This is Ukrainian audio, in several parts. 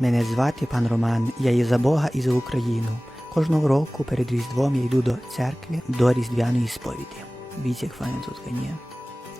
Мене звати пан Роман, я є за Бога і за Україну. Кожного року перед Різдвом я йду до церкви до Різдвяної сповіді. Дивіться, як файно тут є.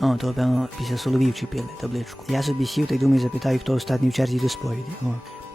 О, то певно після Соловів чіпили табличку. Я собі сів та й думаю, запитаю, хто останній в черзі до сповіді. О,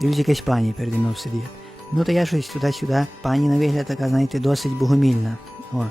дивлюсь, якась пані переді мною сидить. Ну то я щось туди-сюди. Пані на вигляд така, знаєте, досить богомільна. О.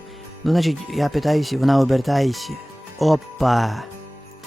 Ну, значить, я питаюся, вона обертається. Опа!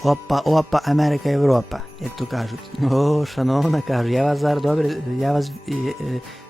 Опа, опа, Америка, Європа, як то кажуть. О, шановна кажу, я вас зараз добре, я вас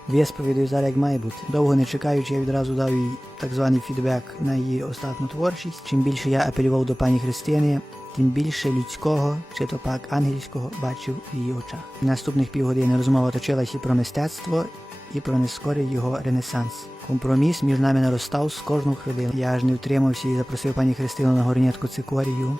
висповідаю зараз, як має бути. Довго не чекаючи, я відразу дав їй так званий фідбек на її остатну творчість. Чим більше я апелював до пані Христини, тим більше людського чи то пак ангельського бачив в її очах. Наступних півгодини розмова точилася про мистецтво і про нескорий його ренесанс. Компроміс між нами наростав з кожну хвилину. Я аж не втримався і запросив пані Христину на горнятку цикорію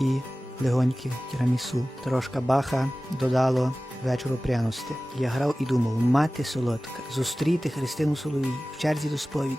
і легоньке тірамісу. Трошка баха додало вечору пряності. Я грав і думав, мати солодка, зустріти Христину Соловій в черзі до сповіді.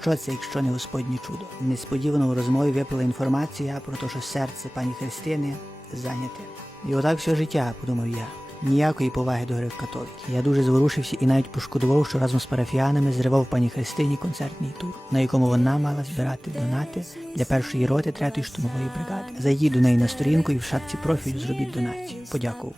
Що це, якщо не Господнє чудо? Несподівано у розмові випала інформація про те, що серце пані Христини зайняте. І отак все життя, подумав я. Ніякої поваги до греко-католиків. Я дуже зворушився і навіть пошкодував, що разом з парафіянами зривав пані Христині концертний тур, на якому вона мала збирати донати для першої роти третьої штурмової бригади. Зайдіть до неї на сторінку і в шапці профілю зробіть донацію. Подякував.